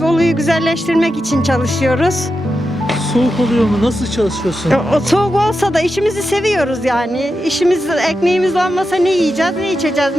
Bolu'yu güzelleştirmek için çalışıyoruz. Soğuk oluyor mu? Nasıl çalışıyorsun? O soğuk olsa da işimizi seviyoruz yani. İşimiz, ekmeğimiz olmasa ne yiyeceğiz, ne içeceğiz?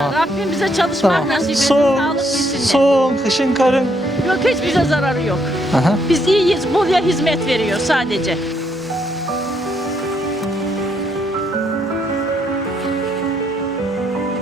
Rabbim bize çalışmak Tamam. nasip etsin. Soğuk, Sağlık soğuk, kışın karın. Yok hiç bize zararı yok. Aha. Biz iyiyiz. Bolu'ya hizmet veriyor sadece.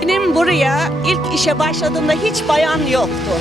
Benim buraya ilk işe başladığımda hiç bayan yoktu.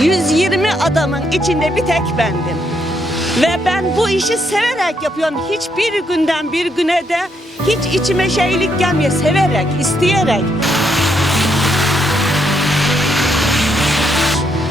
...120 adamın içinde bir tek bendim. Ve ben bu işi severek yapıyorum. Hiçbir günden bir güne de hiç içime şeylik gelmiyor. Severek, isteyerek.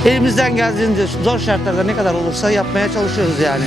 Elimizden geldiğince zor şartlarda ne kadar olursa yapmaya çalışıyoruz yani.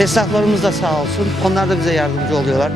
Esnaflarımız da sağ olsun. Onlar da bize yardımcı oluyorlar.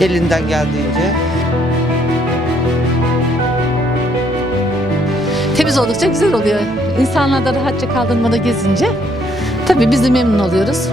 Elinden geldiğince. temiz oldukça güzel oluyor. İnsanlar da rahatça kaldırmada gezince tabii biz de memnun oluyoruz.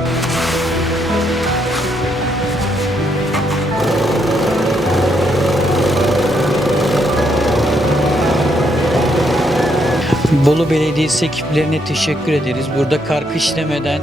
Bolu Belediyesi ekiplerine teşekkür ederiz. Burada kar kış demeden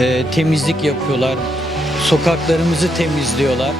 e, temizlik yapıyorlar. Sokaklarımızı temizliyorlar.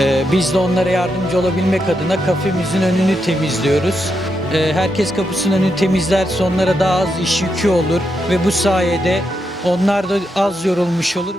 E, biz de onlara yardımcı olabilmek adına kafemizin önünü temizliyoruz. E, herkes kapısının önünü temizlerse onlara daha az iş yükü olur ve bu sayede onlar da az yorulmuş olur.